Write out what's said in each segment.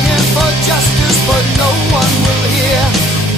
Crying for justice, but no one will hear.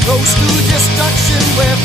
Those to destruction, we're